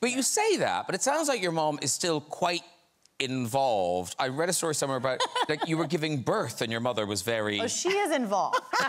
But you say that, but it sounds like your mom is still quite involved. I read a story somewhere about like you were giving birth and your mother was very. Oh, she is involved.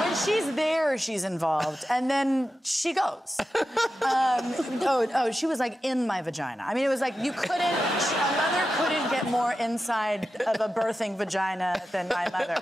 when she's there, she's involved, and then she goes. Um, oh, oh, she was like in my vagina. I mean, it was like you couldn't. A mother couldn't get more inside of a birthing vagina than my mother,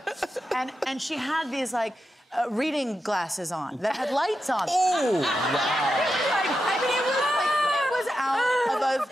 and and she had these like. Uh, reading glasses on that had lights on. Oh, wow. Like, I mean, it was like it was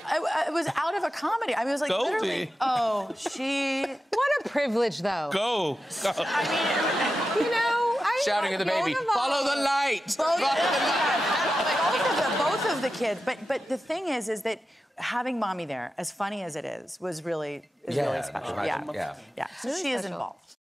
out of it was out of a comedy. I mean, it was like Goldie. literally. Oh, she. What a privilege, though. Go. Go. I mean. You know, I Shouting at the baby, You're follow the light. both, Follow the light. both of the, both of the kids. But but the thing is, is that having mommy there, as funny as it is, was really is Yeah, really special. right, Yeah, yeah. yeah. So Really she is involved.